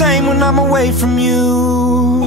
when I'm away from you?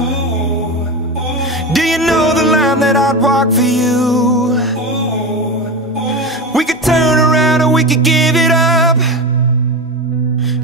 Do you know the line that I'd walk for you? We could turn around or we could give it up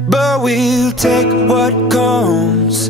But we'll take what comes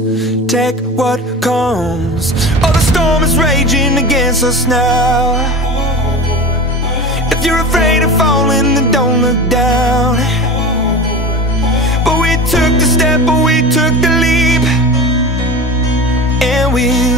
Take what comes Oh, the storm is raging against us now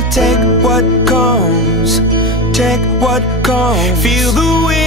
take what comes. Take what comes. Feel the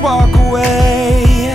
walk away.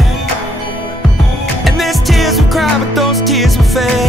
And there's tears we cry, but those tears will fade.